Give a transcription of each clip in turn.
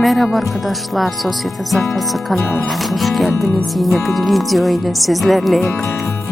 Merhaba arkadaşlar, Sosyete Sayfası kanalına hoş geldiniz. Yine bir video ile sizlerleyim.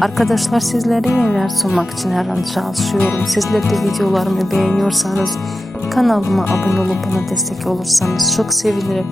Arkadaşlar sizlere yeniler sunmak için her an çalışıyorum. Sizler de videolarımı beğeniyorsanız kanalıma abone olup bana destek olursanız çok sevinirim.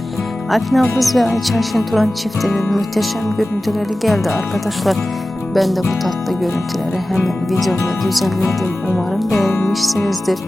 Alp Navruz ve Ayça Şenturan çiftinin muhteşem görüntüleri geldi arkadaşlar. Ben de bu tatlı görüntüleri hemen videomda düzenledim. Umarım beğenmişsinizdir.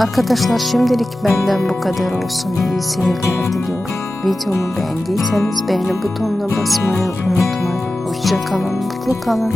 Arkadaşlar şimdilik benden bu kadar olsun. İyi seyirler diliyorum. Videomu beğendiyseniz beğeni butonuna basmayı unutmayın. Hoşça kalın, mutlu kalın,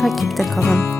takipte kalın.